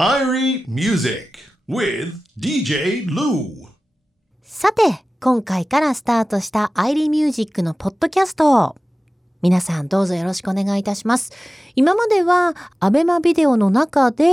Irie Music with DJ Lu さて、今回からスタートしたアイリーミュージックのポッドキャスト。皆さんどうぞよろしくお願いいたします。今まではアベマビデオの中で、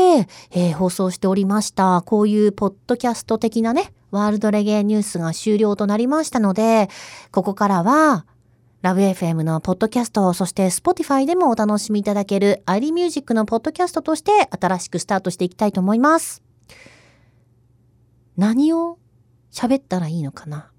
えー放送しておりました、こういうポッドキャスト的なね、ワールドレゲエニュースが終了となりましたので、ここからは、ラブ f m のポッドキャスト、そして Spotify でもお楽しみいただけるアリミュージックのポッドキャストとして新しくスタートしていきたいと思います。何を喋ったらいいのかな？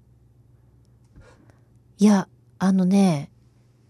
いや、あのね、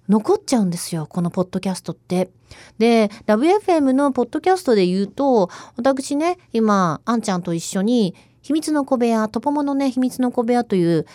残っちゃうんですよ、このポッドキャストって。で、ラブ f m のポッドキャストで言うと、私ね、今、あんちゃんと一緒に、秘密の小部屋、トポモのね、秘密の小部屋という、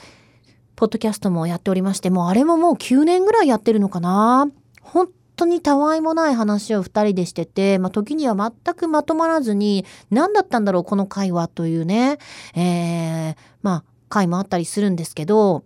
ポッドキャストもやっておりまして、もうあれももう9年ぐらいやってるのかな本当にたわいもない話を二人でしてて、まあ、時には全くまとまらずに、何だったんだろう、この会話というね、えー、まあ、回もあったりするんですけど、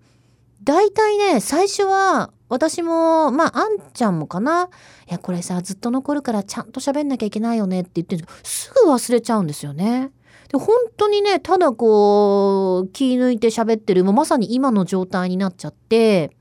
大体ね、最初は、私も、まあ、あんちゃんもかな。いや、これさ、ずっと残るからちゃんと喋んなきゃいけないよねって言ってる、すぐ忘れちゃうんですよね。で、本当にね、ただこう、気抜いて喋ってる、もうまさに今の状態になっちゃって、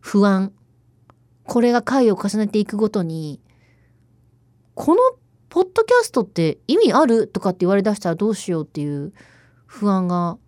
不安。これが回を重ねていくごとに、このポッドキャストって意味あるとかって言われだしたらどうしようっていう不安が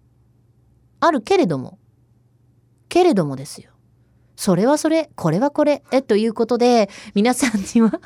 あるけれども、けれどもですよ。それはそれ、これはこれ、え、ということで、皆さんには、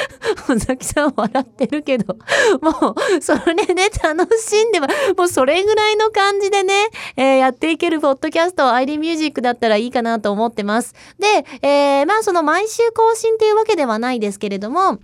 尾崎さん笑ってるけど、もう、それで楽しんでは、もうそれぐらいの感じでね、えーやっていけるポッドキャスト、アイリーミュージックだったらいいかなと思ってます。で、えーまあその毎週更新っていうわけではないですけれども、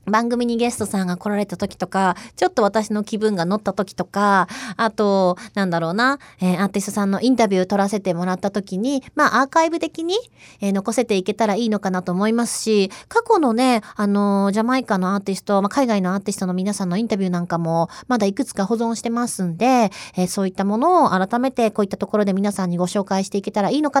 番組にゲストさんが来られた時とか、ちょっと私の気分が乗った時とか、あと、なんだろうな、えーアーティストさんのインタビュー取らせてもらった時に、まあアーカイブ的に、えー残せていけたらいいのかなと思いますし、過去のね、あのージャマイカのアーティスト、まあ海外のアーティストの皆さんのインタビューなんかも、まだいくつか保存してますんで、えそういったものを改めてこういったところで皆さんにご紹介していけたらいいのか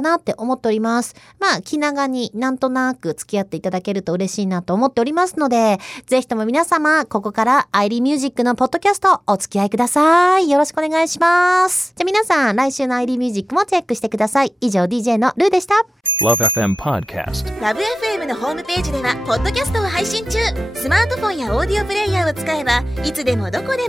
なって思っております。まあ気長になんとなく付き合っていただけると嬉しいなと思っておりますので、ぜひとも皆様、ここからアイリーミュージックのポッドキャストお付き合いください。よろしくお願いします。じゃあ皆さん、来週のアイリーミュージックもチェックしてください。以上 DJ のルーでした。Love FM Podcast. ラブ f m のホームページではポッドキャストを配信中スマートフォンやオーディオプレイヤーを使えばいつでもどこで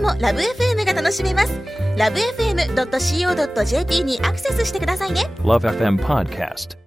もラブ f m が楽しめますラブ FM.co.jp にアクセスしてくださいね Love FM Podcast.